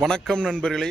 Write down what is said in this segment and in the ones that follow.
வணக்கம் நண்பர்களே.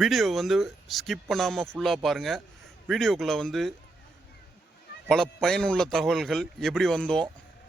வீடியோ வந்து ஸ்கிப் பண்ணாமல் ஃபுல்லாக பாருங்கள் வீடியோக்குள்ளே வந்து பல பயனுள்ள தகவல்கள் எப்படி வந்தோம்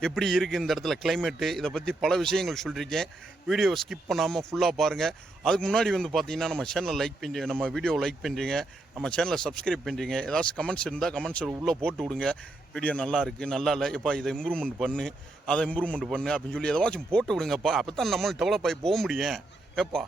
எப்படி இருக்குது இந்த இடத்துல கிளைமேட்டு இதை பற்றி பல விஷயங்கள் சொல்லியிருக்கேன் வீடியோவை ஸ்கிப் பண்ணாமல் ஃபுல்லாக பாருங்கள் அதுக்கு முன்னாடி வந்து பார்த்தீங்கன்னா நம்ம சேனலை லைக் பண்ணுறீங்க நம்ம வீடியோவை லைக் பண்ணுறீங்க நம்ம சேனலை சப்ஸ்கிரைப் பண்ணுறீங்க ஏதாச்சும் கமெண்ட்ஸ் இருந்தால் கமெண்ட்ஸ் உள்ளே போட்டு விடுங்க. வீடியோ நல்லா இருக்குது நல்லா இல்லை எப்பா இதை இம்ப்ரூவ்மெண்ட் பண்ணு அதை இம்ப்ரூவ்மெண்ட் பண்ணு அப்படின்னு சொல்லி எதாச்சும் போட்டு விடுங்கப்பா. அப்போ தான் நம்மளும் டெவலப் ஆகி போக முடியும். ஏப்பா?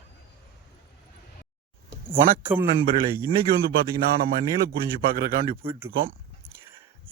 வணக்கம் நண்பர்களே. இன்றைக்கி வந்து பார்த்திங்கன்னா நம்ம நீலக்குறிஞ்சி பார்க்குறக்காண்டி போயிட்டுருக்கோம்.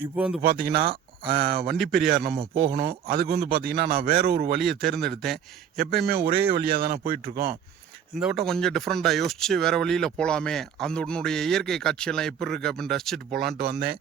இப்போ வந்து பார்த்திங்கன்னா வண்டி வண்டிப்பெரியார் நம்ம போகணும். அதுக்கு வந்து பார்த்திங்கன்னா நான் வேற ஒரு வழியை தேர்ந்தெடுத்தேன். எப்பயுமே ஒரே வழியாக தானே போயிட்டுருக்கோம். இந்த வட்டம் கொஞ்சம் டிஃப்ரெண்ட்டாக யோசித்து வேறு வழியில் போகலாமே அந்த உன்னுடைய இயற்கை காட்சியெல்லாம் எப்படி இருக்குது அப்படின்னு ரசிச்சுட்டு போகலான்ட்டு வந்தேன்.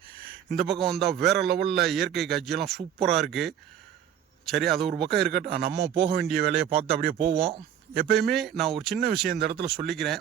இந்த பக்கம் வந்தால் வேறு லெவலில் இயற்கை காட்சியெல்லாம் சூப்பராக இருக்குது சரி அது ஒரு பக்கம் இருக்கட்டும். நம்ம போக வேண்டிய வேலையை பார்த்து அப்படியே போவோம். எப்பயுமே நான் ஒரு சின்ன விஷயம் இந்த இடத்துல சொல்லிக்கிறேன்.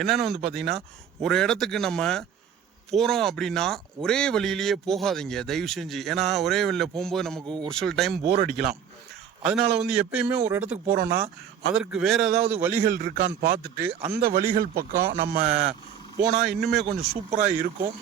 என்னென்னு வந்து பார்த்தீங்கன்னா ஒரு இடத்துக்கு நம்ம போகிறோம் அப்படின்னா ஒரே வழியிலேயே போகாதீங்க தயவு செஞ்சு. ஏன்னா ஒரே வழியில் போகும்போது நமக்கு ஒரு சில டைம் போர் அடிக்கலாம். அதனால வந்து எப்பயுமே ஒரு இடத்துக்கு போகிறோன்னா அதற்கு வேறு ஏதாவது வழிகள் இருக்கான்னு பார்த்துட்டு அந்த வழிகள் பக்கம் நம்ம போனால் இன்னுமே கொஞ்சம் சூப்பராக இருக்கும்.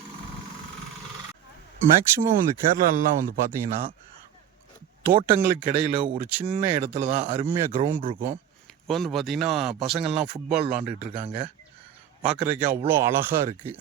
மேக்ஸிமம் வந்து கேரளாலலாம் வந்து பார்த்தீங்கன்னா தோட்டங்களுக்கு இடையில் ஒரு சின்ன இடத்துல தான் அருமையாக கிரவுண்ட் இருக்கும். இப்போ வந்து பார்த்திங்கன்னா பசங்கள்லாம் ஃபுட்பால் விளாண்டுக்கிட்டு இருக்காங்க பார்க்குறதுக்கே அவ்வளோ அழகாக இருக்குது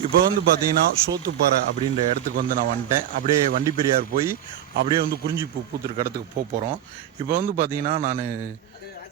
இப்போ வந்து பார்த்தீங்கன்னா சோத்துப்பாறை அப்படின்ற இடத்துக்கு வந்து நான் வந்துட்டேன். அப்படியே வண்டி பெரியார் போய் அப்படியே வந்து குறிஞ்சி பூ பூத்துருக்க இடத்துக்கு போக போகிறோம் இப்போ வந்து பார்த்தீங்கன்னா நான்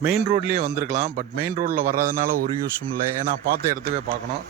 மெயின் ரோட்லேயே வந்திருக்கலாம். பட் மெயின் ரோட்டில் வர்றதுனால ஒரு யூஸும் இல்லை. ஏன்னா பார்த்த இடத்தவே பார்க்கணும்.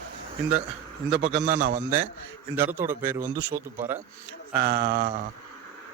இந்த இந்த பக்கம்தான் நான் வந்தேன். இந்த இடத்தோட பேர் வந்து சோத்துப்பாறை.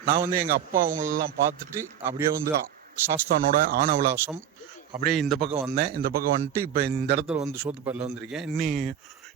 நான் வந்து எங்கள் அப்பா அவங்களெல்லாம் பார்த்துட்டு அப்படியே வந்து சாஸ்தானோட ஆனவிலாசம் அப்படியே இந்த பக்கம் வந்தேன். இந்த பக்கம் வந்துட்டு இப்போ இந்த இடத்துல வந்து சோத்துப்பாறையில் வந்திருக்கேன். இன்னும்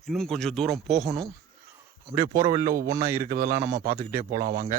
இன்னும் கொஞ்சம் தூரம் போகணும். அப்படியே போகிற வழியில் ஒவ்வொன்றா இருக்கிறதெல்லாம் நம்ம பார்த்துக்கிட்டே போகலாம் வாங்க.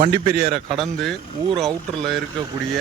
வண்டிப்பெரியாரை கடந்து ஊர் அவுட்டரில் இருக்கக்கூடிய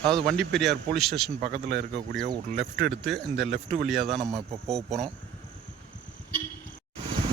அதாவது வண்டிப்பெரியார் போலீஸ் ஸ்டேஷன் பக்கத்தில் இருக்கக்கூடிய ஒரு லெஃப்ட் எடுத்து இந்த லெஃப்ட் வழியாக தான் நம்ம இப்போ போக போகிறோம்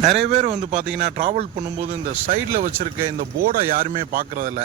நிறைய பேர் வந்து பார்த்தீங்கன்னா ட்ராவல் பண்ணும்போது இந்த சைடில் வச்சுருக்க இந்த போர்டை யாருமே பார்க்குறதில்ல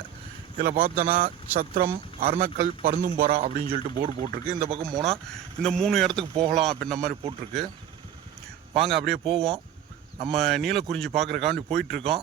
இதில் பார்த்தோன்னா சத்திரம் அருணக்கல் பருந்தும்பாரா அப்படின்னு சொல்லிட்டு போர்டு போட்டிருக்கு. இந்த பக்கம் போனால் இந்த மூணு இடத்துக்கு போகலாம் அப்படின்ற மாதிரி போட்டிருக்கு. வாங்க அப்படியே போவோம். நம்ம நீலக்குறிஞ்சி பார்க்குறக்காண்டி போயிட்டுருக்கோம்.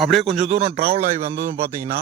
அப்படியே கொஞ்சம் தூரம் ட்ராவல் ஆகி வந்ததும் பார்த்தீங்கன்னா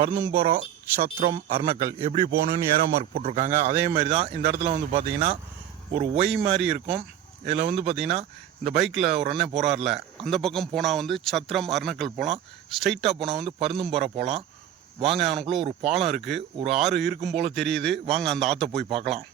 பருந்தும்போரா சத்திரம் அருணக்கல் எப்படி போகணுன்னு ஏரோ மார்க் போட்டிருக்காங்க. அதே மாதிரி தான் இந்த இடத்துல வந்து பார்த்திங்கன்னா ஒரு ஒய் மாதிரி இருக்கும். இதில் வந்து பார்த்திங்கன்னா இந்த பைக்கில் ஒரு அண்ணன் போகிறார்ல அந்த பக்கம் போனால் வந்து சத்திரம் அருணக்கல் போகலாம் ஸ்ட்ரைட்டாக போனால் வந்து பருந்தும்பாறை போகலாம் வாங்க அவனுக்குள்ளே ஒரு பாலம் இருக்குது ஒரு ஆறு இருக்கும் போல் தெரியுது. வாங்க அந்த ஆற்றை போய் பார்க்கலாம்.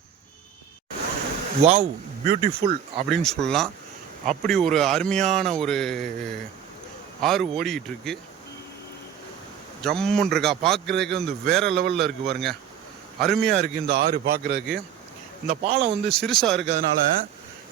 வாவ் பியூட்டிஃபுல் அப்படின்னு சொல்லலாம். அப்படி ஒரு அருமையான ஒரு ஆறு ஓடிக்கிட்டு இருக்கு. இருக்கா. பார்க்குறதுக்கு வந்து வேறு லெவலில் இருக்குது பாருங்க. அருமையாக இருக்குது இந்த ஆறு பார்க்குறதுக்கு. இந்த பாலம் வந்து சிறுசாக இருக்கிறதுனால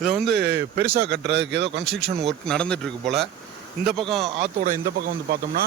இதை வந்து பெருசாக கட்டுறதுக்கு ஏதோ கன்ஸ்ட்ரக்ஷன் ஒர்க் நடந்துகிட்ருக்கு போல். இந்த பக்கம் ஆற்றோட இந்த பக்கம் வந்து பார்த்தோம்னா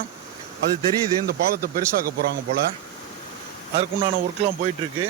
அது தெரியுது இந்த பாலத்தை பெருசாக்க போகிறாங்க போல். அதற்குண்டான ஒர்க்லாம் போயிட்டுருக்கு.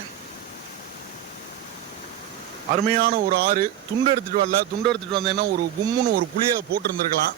அருமையான ஒரு ஆறு. துண்டு எடுத்துகிட்டு வரல. துண்டு எடுத்துகிட்டு வந்தேன்னா ஒரு கும்முன்னு ஒரு குழியை போட்டிருந்துருக்கலாம்.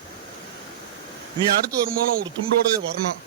நீ அடுத்து வரும்போது ஒரு துண்டோடதே வரணும்.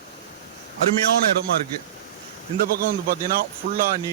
அருமையான இடமா இருக்குது இந்த பக்கம் வந்து பார்த்தீங்கன்னா ஃபுல்லாக நீ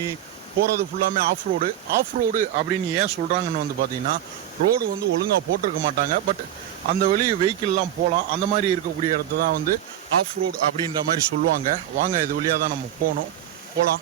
போகிறது ஃபுல்லாமே ஆஃப் ரோடு ஆஃப் ரோடு அப்படின்னு ஏன் சொல்கிறாங்கன்னு வந்து பார்த்தீங்கன்னா ரோடு வந்து ஒழுங்காக போட்டிருக்க மாட்டாங்க. பட் அந்த வழி வெஹிக்கிள்லாம் போகலாம். அந்த மாதிரி இருக்கக்கூடிய இடத்த தான் வந்து ஆஃப் ரோடு அப்படின்ற மாதிரி சொல்லுவாங்க. வாங்க இது வழியாக தான் நம்ம போகணும். போகலாம்.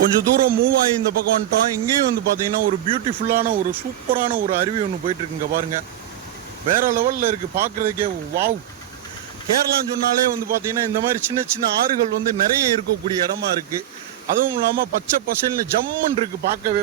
கொஞ்சம் தூரம் மூவ் ஆகி இந்த பக்கம் வந்துட்டோம். இங்கேயும் வந்து பார்த்தீங்கன்னா ஒரு பியூட்டிஃபுல்லான ஒரு சூப்பரான ஒரு அருவி ஒன்று போயிட்டுருக்குங்க பாருங்க. வேற லெவலில் இருக்குது பார்க்குறதுக்கே வாவ் கேரளான்னு சொன்னாலே வந்து பார்த்தீங்கன்னா இந்த மாதிரி சின்ன சின்ன ஆறுகள் வந்து நிறைய இருக்கக்கூடிய இடமா இருக்குது அதுவும் இல்லாமல் பச்சை பசல்னு ஜம்முன்னு இருக்குது பார்க்கவே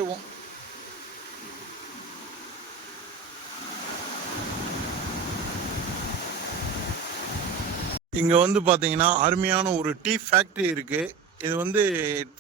இங்கே வந்து பார்த்தீங்கன்னா அருமையான ஒரு டீ ஃபேக்ட்ரி இருக்குது இது வந்து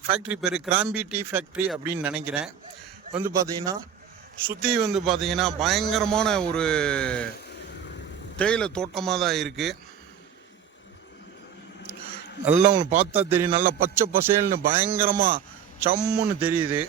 ஃபேக்ட்ரி பேர் கிராம்பி டீ ஃபேக்ட்ரி அப்படின்னு நினைக்கிறேன். வந்து பார்த்தீங்கன்னா சுற்றி வந்து பார்த்தீங்கன்னா பயங்கரமான ஒரு தேயிலை தோட்டமாக தான் இருக்குது நல்லா உங்களுக்கு பார்த்தா தெரியும். நல்லா பச்சை பசேல்னு பயங்கரமாக சம்முன்னு தெரியுது.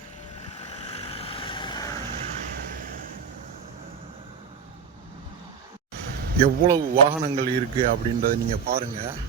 எவ்வளவு வாகனங்கள் இருக்குது அப்படின்றத நீங்கள் பாருங்கள்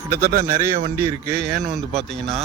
கிட்டத்தட்ட நிறைய வண்டி இருக்கு. ஏன்னு வந்து பார்த்தீங்கன்னா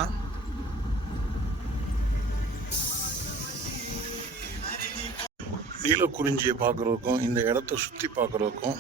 நீலக்குறிஞ்சியை பார்க்குறதுக்கும் இந்த இடத்த சுற்றி பார்க்குறதுக்கும்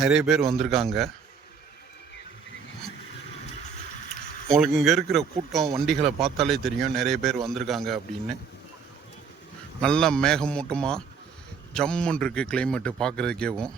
நிறைய பேர் வந்திருக்காங்க. உங்களுக்கு இங்கே இருக்கிற கூட்டம் வண்டிகளை பார்த்தாலே தெரியும். நிறைய பேர் வந்திருக்காங்க அப்படின்னு. நல்லா மேகமூட்டமாக ஜம்முன்னு இருக்கு கிளைமேட்டு பார்க்குறதுக்கேவும்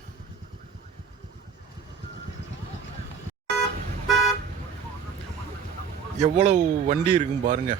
எவ்வளவு வண்டி இருக்கும் பாருங்க.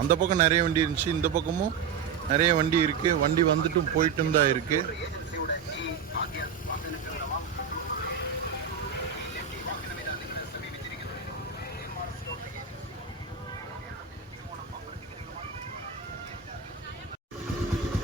அந்த பக்கம் நிறைய வண்டி இருந்துச்சு இந்த பக்கமும் நிறைய வண்டி இருக்குது வண்டி வந்துட்டும் போயிட்டும் தான் இருக்குது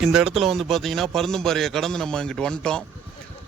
இந்த இடத்துல வந்து பார்த்தீங்கன்னா பருந்தும்பாறையை கடந்து நம்ம இங்கிட்டு வந்துட்டோம்.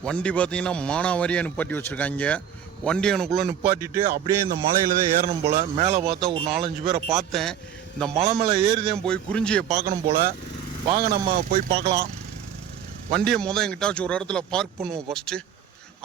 வண்டி பார்த்தீங்கன்னா மானாவாரியாக நிப்பாட்டி வச்சுருக்காங்க. வண்டி எனக்குள்ளே நிப்பாட்டிட்டு அப்படியே இந்த மலையில் தான் ஏறணும் போல். மேலே பார்த்தா ஒரு நாலஞ்சு பேரை பார்த்தேன். இந்த மலை மேலே ஏறிதான் போய் குறிஞ்சியை பார்க்கணும் போல். வாங்க நம்ம போய் பார்க்கலாம். வண்டியை முதல் எங்கிட்டாச்சும் ஒரு இடத்துல பார்க் பண்ணுவோம் ஃபஸ்ட்டு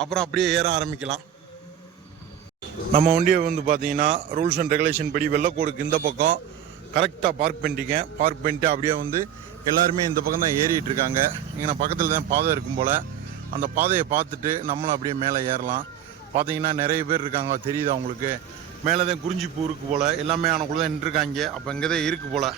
அப்புறம் அப்படியே ஏற ஆரம்பிக்கலாம். நம்ம வண்டியை வந்து பார்த்தீங்கன்னா ரூல்ஸ் அண்ட் ரெகுலேஷன் படி வெள்ளக்கோடுக்கு இந்த பக்கம் கரெக்டாக பார்க் பண்ணிட்டீங்க பார்க் பண்ணிட்டு அப்படியே வந்து எல்லாருமே இந்த பக்கம் தான் ஏறிட்டு இருக்காங்க இங்கே பக்கத்தில் தான் பாதை இருக்கும் போல். அந்த பாதையை பார்த்துட்டு நம்மளும் அப்படியே மேலே ஏறலாம். பார்த்தீங்கன்னா நிறைய பேர் இருக்காங்க. தெரியுதா அவங்களுக்கு மேலே தான் குறிஞ்சிப்பூ இருக்கு போல். எல்லாமே ஆனக்குள்ளே தான் நின்றுருக்காங்க. அப்போ இங்கே தான் இருக்குது போல்.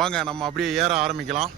வாங்க நம்ம அப்படியே ஏற ஆரம்பிக்கலாம்.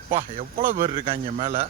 அப்பா எவ்வளோ பேர் இருக்காங்க மேலே?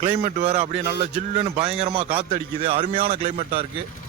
கிளைமேட் வேறு அப்படியே நல்ல ஜில்லுன்னு பயங்கரமாக காற்றடிக்குது அருமையான கிளைமேட்டாக இருக்குது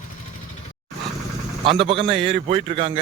அந்த பக்கம் தான் ஏறி போயிட்டுருக்காங்க.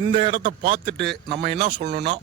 இந்த இடத்த பார்த்துட்டு நம்ம என்ன சொல்லணும்னா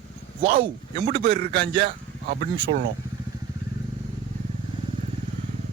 வாவ் எம்பிட்டு பேர் இருக்காங்க அப்படின்னு சொல்லணும்.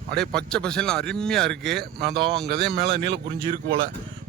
அப்படியே பச்சை பசங்க அருமையாக இருக்குது அதோ அங்கதே மேலே நீல குறிஞ்சி இருக்கு போல.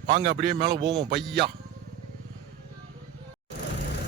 வாங்க அப்படியே மேலே போவோம் பையா.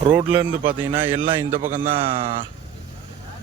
ரோட்லேருந்து பார்த்தீங்கன்னா எல்லாம் இந்த பக்கம்தான்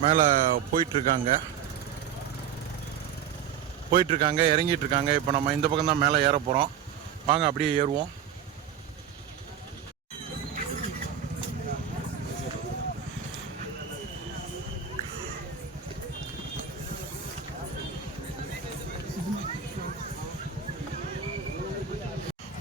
மேலே போயிட்டுருக்காங்க. போயிட்டுருக்காங்க இறங்கிட்டு இருக்காங்க இப்போ நம்ம இந்த பக்கம் தான் மேலே ஏற போகிறோம் வாங்க அப்படியே ஏறுவோம்.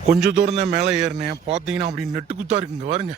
கொஞ்சம் தூரம் தான் மேலே ஏறினேன். பார்த்தீங்கன்னா அப்படி நெட்டு குத்தா இருக்குங்க பாருங்க.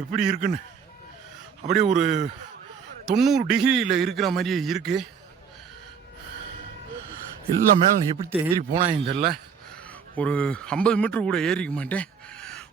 எப்படி இருக்குன்னு. அப்படியே ஒரு தொண்ணூறு டிகிரியில் இருக்கிற மாதிரியே இருக்கு. எல்லாம் மேலே எப்படித்தான் ஏறி போனாங்க தெரில ஒரு ஐம்பது மீட்ரு கூட ஏறிக்க மாட்டேன்.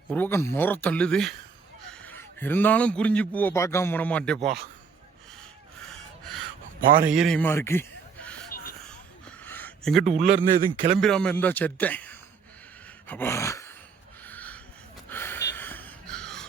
ஒரு பக்கம் நுர தள்ளுது. இருந்தாலும் குறிஞ்சி பூவை பார்க்காம விட மாட்டேப்பா. பாறை ஈரியமாக இருக்குது எங்கிட்ட உள்ளேருந்து எதுவும் கிளம்பிடாமல் இருந்தால் செத்தேன். அப்பா.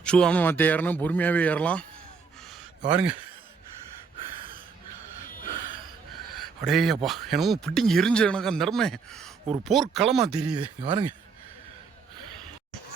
சூதாமல் மற்ற ஏறணும் பொறுமையாகவே ஏறலாம். பாருங்க. அடே அப்பா என்னமோ பிட்டிங்க எரிஞ்ச எனக்கு அந்த இடமே ஒரு போர்க்களமாக தெரியுது. இங்கே பாருங்க.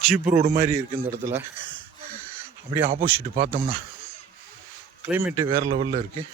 சீப் ரோடு மாதிரி இருக்குது இந்த இடத்துல. அப்படியே ஆப்போசிட் பார்த்தோம்னா கிளைமேட்டு வேறு லெவலில் இருக்குது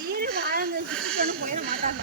போயிரு வாழங்க சுத்திட்டு போயிட மாட்டாங்க.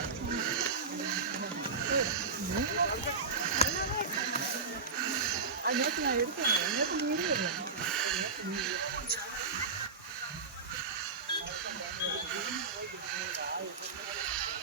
நேற்று நான் எடுத்தேன் நேற்று நீ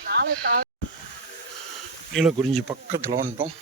நாளை நீலக்குறிஞ்சி பக்கத்தில் வந்துட்டோம்.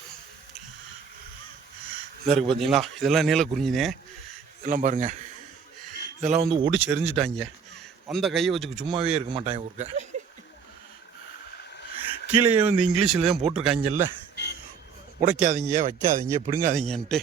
இதாக இருக்குது பார்த்தீங்களா இதெல்லாம் நீலக்குறிஞ்சினே. இதெல்லாம் பாருங்கள் இதெல்லாம் வந்து ஒடிச்சு எரிஞ்சிட்டாங்க வந்த கையை வச்சுக்க சும்மாவே இருக்க மாட்டாங்க ஊருக்கு கீழேயே வந்து இங்கிலீஷில் தான் போட்டிருக்காங்கல்ல. உடைக்காதீங்க வைக்காதீங்க பிடுங்காதீங்கன்ட்டு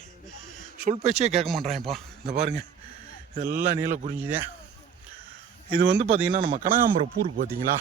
சொல் பேச்சே கேட்க மாட்டாங்கப்பா இந்த பாருங்கள் இதெல்லாம் நீல குறிஞ்சிதான். இது வந்து பார்த்திங்கன்னா நம்ம கனகாம்பரம் பூருக்கு பார்த்தீங்களா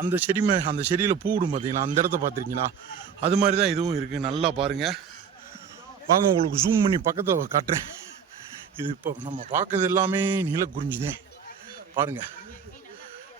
அந்த செடி மே அந்த செடியில் பூ விடும் பார்த்தீங்களா அந்த இடத்த பார்த்துருக்கீங்களா அது மாதிரி தான் இதுவும் இருக்குது நல்லா பாருங்கள் வாங்க உங்களுக்கு ஜூம் பண்ணி பக்கத்தில் காட்டுறேன். இது இப்போ நம்ம பார்க்கறது எல்லாமே நீல குறிஞ்சிதேன். பாருங்கள்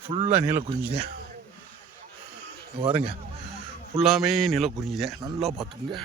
ஃபுல்லாக நீலக்குறிஞ்சிதேன் பாருங்க. ஃபுல்லாமே நீலக்குறிஞ்சிதேன் நல்லா பார்த்துக்குங்க.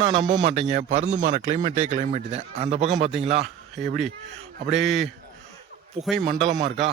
நான் நம்ப மாட்டேங்க. பருந்து மாற கிளைமேட்டே கிளைமேட்டு தான் அந்த பக்கம் பார்த்தீங்களா எப்படி? அப்படியே புகை மண்டலமாக இருக்கா?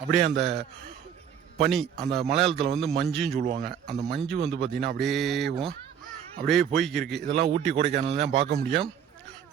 அப்படியே அந்த பனி அந்த மலையாளத்தில் வந்து மஞ்சுன்னு சொல்லுவாங்க. அந்த மஞ்சு வந்து பார்த்திங்கன்னா அப்படியே அப்படியே போய்க்கு இருக்குது இதெல்லாம் ஊட்டி கொடைக்கானல் தான் பார்க்க முடியும்.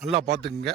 நல்லா பார்த்துக்குங்க.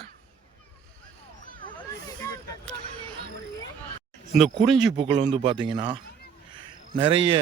இந்த குறிஞ்சி பூக்கள் வந்து பார்த்தீங்கன்னா நிறைய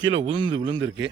கீழே உளுந்து விழுந்திருக்கு.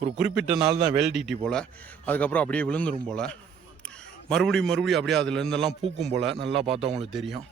ஒரு குறிப்பிட்ட நாள் தான் வேலிடிட்டி போல் அதுக்கப்புறம் அப்படியே விழுந்துரும் போல். மறுபடியும் மறுபடியும் அப்படியே அதுலேருந்தெல்லாம் பூக்கும் போல் நல்லா பார்த்தா உங்களுக்கு தெரியும்.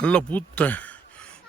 நல்லா பூத்த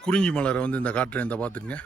குறிஞ்சி மலரை வந்து இந்த காற்றை இந்த பார்த்துக்குங்க.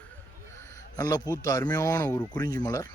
நல்லா பூத்த அருமையான ஒரு குறிஞ்சி மலர்.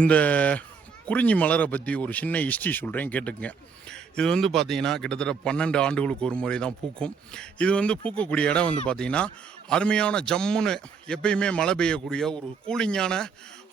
இந்த குறிஞ்சி மலரை பற்றி ஒரு சின்ன ஹிஸ்ட்ரி சொல்கிறேன் கேட்டுக்கங்க. இது வந்து பார்த்திங்கன்னா கிட்டத்தட்ட பன்னெண்டு ஆண்டுகளுக்கு ஒரு முறை தான் பூக்கும். இது வந்து பூக்கக்கூடிய இடம் வந்து பார்த்திங்கன்னா அருமையான ஜம்முன்னு எப்பயுமே மழை பெய்யக்கூடிய ஒரு கூலிங்கான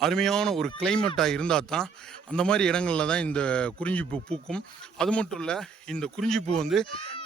அருமையான ஒரு கிளைமேட்டாக இருந்தால் தான் அந்த மாதிரி இடங்களில் தான் இந்த குறிஞ்சி பூ பூக்கும். அது மட்டும் இல்லை இந்த குறிஞ்சிப்பூ வந்து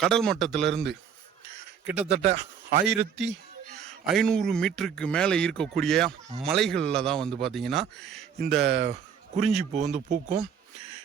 கடல் மட்டத்திலிருந்து கிட்டத்தட்ட ஆயிரத்தி ஐநூறு மீட்டருக்கு மேலே இருக்கக்கூடிய மலைகளில் தான் வந்து பார்த்திங்கன்னா இந்த குறிஞ்சிப்பூ வந்து பூக்கும்.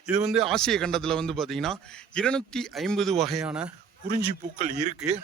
இது வந்து ஆசிய கண்டத்தில் வந்து பார்த்திங்கன்னா இருநூற்றி ஐம்பது வகையான குறிஞ்சி பூக்கள் இருக்குது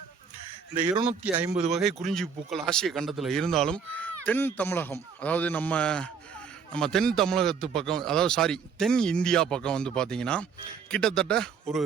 இந்த இருநூற்றி ஐம்பது வகை குறிஞ்சி பூக்கள் ஆசிய கண்டத்தில் இருந்தாலும் தென் தமிழகம் அதாவது நம்ம நம்ம தென் தமிழகத்து பக்கம் அதாவது சாரி தென் இந்தியா பக்கம் வந்து பார்த்திங்கன்னா கிட்டத்தட்ட ஒரு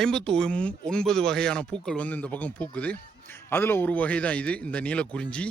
ஐம்பத்து ஒன்பது வகையான பூக்கள் வந்து இந்த பக்கம் பூக்குது. அதில் ஒரு வகை தான் இது இந்த நீலக்குறிஞ்சி.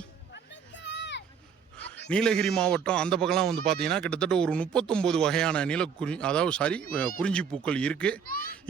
நீலகிரி மாவட்டம் அந்த பக்கம்லாம் வந்து பார்த்தீங்கன்னா கிட்டத்தட்ட ஒரு முப்பத்தொம்போது வகையான நீலக்குறி அதாவது சாரி குறிஞ்சி பூக்கள் இருக்குது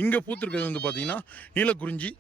இங்கே பூத்திருக்கிறது வந்து பார்த்தீங்கன்னா நீலக்குறிஞ்சி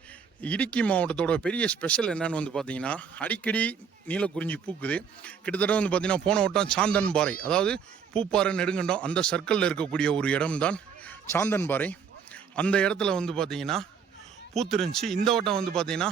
இடுக்கி மாவட்டத்தோட பெரிய ஸ்பெஷல் என்னன்னு வந்து பார்த்தீங்கன்னா அடிக்கடி நீலக்குறிஞ்சி பூக்குது. கிட்டத்தட்ட வந்து பார்த்தீங்கன்னா போன வட்டம் சாந்தன் பாறை அதாவது பூப்பாறை நெடுங்கண்டம் அந்த சர்க்கிளில் இருக்கக்கூடிய ஒரு இடம் தான் சாந்தன் பாறை அந்த இடத்துல வந்து பார்த்தீங்கன்னா பூத்துருந்துச்சு. இந்த வட்டம் வந்து பார்த்தீங்கன்னா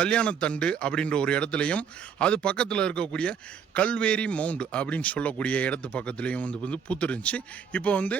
கல்யாணத்தண்டு அப்படின்ற ஒரு இடத்துலையும் அது பக்கத்தில் இருக்கக்கூடிய கல்வேரி மவுண்ட் அப்படின்னு சொல்லக்கூடிய இடத்து பக்கத்துலேயும் வந்து வந்து பூத்துருந்துச்சு. இப்போ வந்து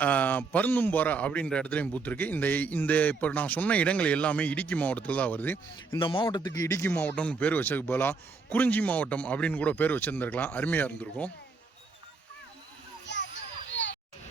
பருந்தும் பருந்தும்பாறை அப்படின்ற இடத்துலையும் பூத்துருக்கு. இந்த இந்த இப்போ நான் சொன்ன இடங்கள் எல்லாமே இடுக்கி மாவட்டத்தில் தான் வருது. இந்த மாவட்டத்துக்கு இடுக்கி மாவட்டம்னு பேர் வச்சதுக்கு பதிலாக குறிஞ்சி மாவட்டம் அப்படின்னு கூட பேர் வச்சுருந்துருக்கலாம். அருமையாக இருந்திருக்கும்.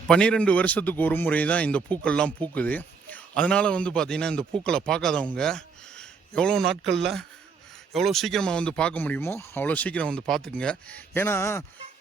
பன்னிரெண்டு வருஷத்துக்கு ஒரு முறை தான் இந்த பூக்கள்லாம் பூக்குது. அதனால் வந்து பார்த்திங்கன்னா இந்த பூக்களை பார்க்காதவங்க எவ்வளோ நாட்களில் எவ்வளோ சீக்கிரமாக வந்து பார்க்க முடியுமோ அவ்வளோ சீக்கிரம் வந்து பார்த்துக்குங்க. ஏன்னா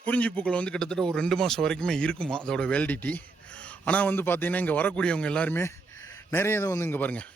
குறிஞ்சி பூக்கள் வந்து கிட்டத்தட்ட ஒரு ரெண்டு மாதம் வரைக்குமே இருக்குமா அதோட வேலிடிட்டி ஆனால் வந்து பார்த்திங்கன்னா இங்கே வரக்கூடியவங்க எல்லாருமே நிறைய இதை வந்து இங்கே பாருங்கள்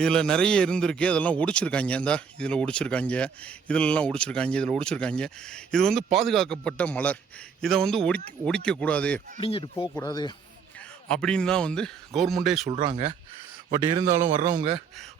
இதில் நிறைய இருந்திருக்கு. அதெல்லாம் ஒடிச்சிருக்காங்க. இந்த இதில் ஒடிச்சிருக்காங்க. இதிலெல்லாம் ஒடிச்சிருக்காங்க. இதில் ஒடிச்சிருக்காங்க. இது வந்து பாதுகாக்கப்பட்ட மலர். இதை வந்து ஒடிக்க ஒடிக்கக்கூடாது பிடிங்கிட்டு போகக்கூடாது அப்படின்னு தான் வந்து கவர்மெண்ட்டே சொல்கிறாங்க பட் இருந்தாலும் வர்றவங்க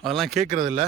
அதெல்லாம் கேட்குறதில்ல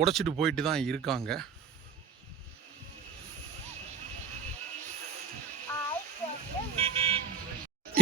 உடச்சிட்டு போயிட்டு தான் இருக்காங்க.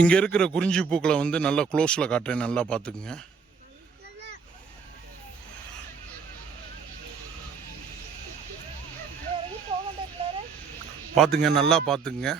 இங்கே இருக்கிற குறிஞ்சி பூக்களை வந்து நல்லா க்ளோஸில் காட்டுறேன். நல்லா பார்த்துக்குங்க. பார்த்துங்க நல்லா பார்த்துக்குங்க.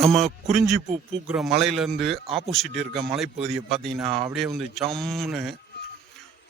நம்ம குறிஞ்சி பூ பூக்கிற மலையிலேருந்து ஆப்போசிட் இருக்க மலைப்பகுதியை பார்த்தீங்கன்னா அப்படியே வந்து ஜம்முன்னு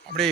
அப்படியே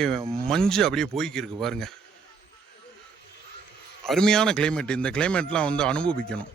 மஞ்சு அப்படியே போய்க்கு இருக்கு பாருங்க. அருமையான கிளைமேட் இந்த கிளைமேட்லாம் வந்து அனுபவிக்கணும்.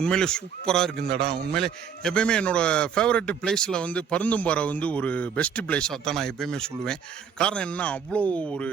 உண்மையிலே சூப்பராக இருக்குது இந்த இடம். உண்மையிலே எப்பயுமே என்னோடய ஃபேவரட் பிளேஸில் வந்து பருந்தும்பாறை வந்து ஒரு பெஸ்ட் பிளேஸாக தான் நான் எப்பயுமே சொல்லுவேன். காரணம் என்ன அவ்வளோ ஒரு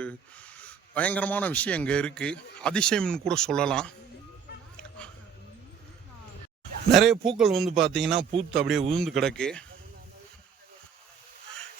பயங்கரமான விஷயம் இங்கே இருக்குது அதிசயம்னு கூட சொல்லலாம். நிறைய பூக்கள் வந்து பார்த்தீங்கன்னா பூத்து அப்படியே உதிர்ந்து கிடக்கு.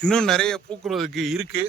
இன்னும் நிறைய பூக்குறதுக்கு இருக்கு.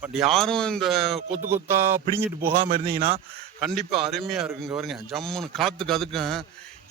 பட் யாரும் இந்த கொத்து கொத்தா பிடுங்கிட்டு போகாமல் இருந்தீங்கன்னா கண்டிப்பாக அருமையாக இருக்குங்க வருங்க ஜம்முன்னு காற்றுக்கு அதுக்கும்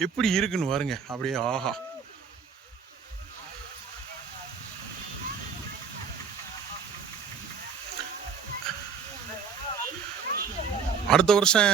எப்படி இருக்குன்னு பாருங்க. அப்படியே ஆஹா. அடுத்த வருஷம்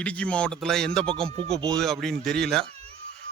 இடுக்கி மாவட்டத்தில் எந்த பக்கம் பூக்க போகுது அப்படின்னு தெரியல.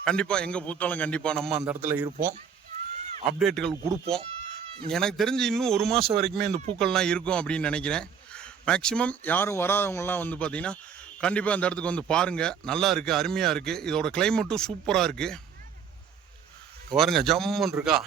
கண்டிப்பாக எங்கே பூத்தாலும் கண்டிப்பாக நம்ம அந்த இடத்துல இருப்போம். அப்டேட்டுகள் கொடுப்போம். எனக்கு தெரிஞ்சு இன்னும் ஒரு மாதம் வரைக்குமே இந்த பூக்கள்லாம் இருக்கும் அப்படின்னு நினைக்கிறேன். மேக்ஸிமம் யாரும் வராதவங்கலாம் வந்து பார்த்திங்கன்னா கண்டிப்பாக அந்த இடத்துக்கு வந்து பாருங்கள் நல்லா இருக்குது அருமையாக இருக்குது இதோட கிளைமேட்டும் சூப்பராக இருக்குது பாருங்க ஜம்முன்னு இருக்கா?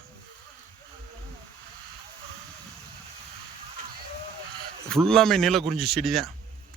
ஃபுல்லாமே நீலக்குறிஞ்சி செடி தான்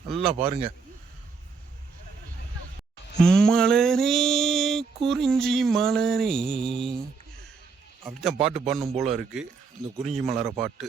நல்லா பாருங்கள் மலரே குறிஞ்சி மலரே. அப்படித்தான் பாட்டு பாடணும் போல இருக்கு. இந்த குறிஞ்சி மலரை பாட்டு.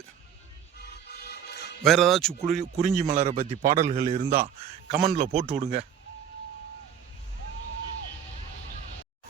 வேற ஏதாச்சும் குறி குறிஞ்சி மலரை பற்றி பாடல்கள் இருந்தால் கமெண்டில் போட்டு விடுங்க.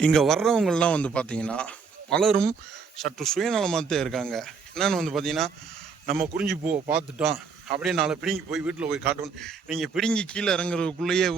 இங்கே வர்றவங்கள்லாம் வந்து பார்த்திங்கன்னா பலரும் சற்று சுயநலமாக தான் இருக்காங்க. என்னன்னு வந்து பார்த்திங்கன்னா நம்ம குறிஞ்சி பூவை பார்த்துட்டோம் அப்படியே நாளை பிடுங்கி போய் வீட்டில் போய் காட்டணும் நீங்கள் பிடுங்கி கீழே இறங்குறதுக்குள்ளேயே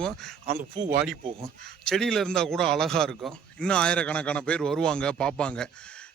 அந்த பூ வாடி போகும். செடியில் இருந்தால் கூட அழகாக இருக்கும். இன்னும் ஆயிரக்கணக்கான பேர் வருவாங்க பார்ப்பாங்க.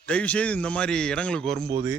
தயவுசெய்து இந்த மாதிரி இடங்களுக்கு வரும்போது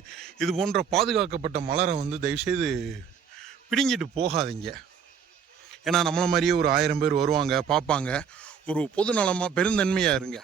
இது போன்ற பாதுகாக்கப்பட்ட மலரை வந்து தயவுசெய்து பிடுங்கிட்டு போகாதீங்க. ஏன்னா நம்மளை மாதிரியே ஒரு ஆயிரம் பேர் வருவாங்க பார்ப்பாங்க. ஒரு பொது நலமாக பெருந்தன்மையாக இருங்க.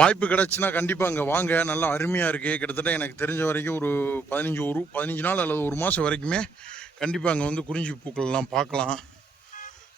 வாய்ப்பு கிடச்சுன்னா கண்டிப்பாக அங்கே வாங்க. நல்லா அருமையாக இருக்குது கிட்டத்தட்ட எனக்கு தெரிஞ்ச வரைக்கும் ஒரு பதினஞ்சு ஒரு பதினஞ்சு நாள் அல்லது ஒரு மாதம் வரைக்குமே கண்டிப்பாக அங்கே வந்து குறிஞ்சி பூக்கள்லாம் பார்க்கலாம்.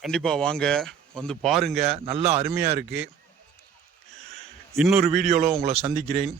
கண்டிப்பாக வாங்க. வந்து பாருங்கள் நல்லா அருமையாக இருக்குது இன்னொரு வீடியோவில் உங்களை சந்திக்கிறேன்.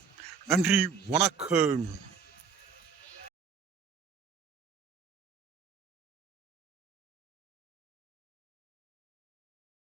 நன்றி. வணக்கம்.